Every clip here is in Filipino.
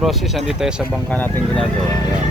Process, andito tayo sa bangka natin ginagawa. Ayan.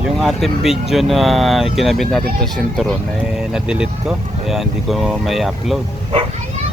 Yung ating video na ikinabit natin sa sinturon, eh na-delete ko. Kaya hindi ko may upload.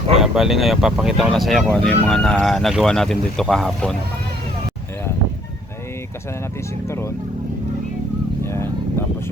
Kaya bali ngayon, papakita ko na sa iyo kung ano yung mga na, nagawa natin dito kahapon. Ayan. Ay kasana natin sinturon.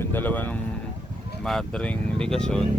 Yung dalawang madring ligason,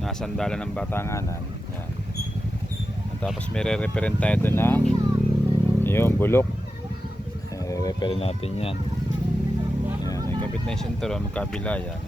nasandalan ng batanganan. Ayan. At tapos may re-referent tayo doon na yung bulok. Repair natin yan. Ayan, may kapit na yung sinturon, magkabila yan.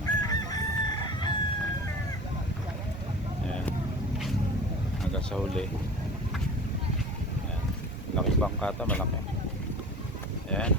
Ayan. Hanggang sa huli. Ayan. Laki bangka to, malaki. Ayan.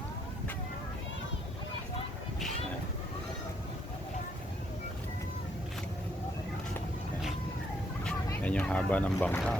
Ayan yung haba ng bangka.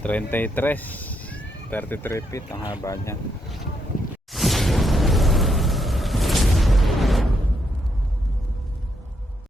33 33 feet ang haba niya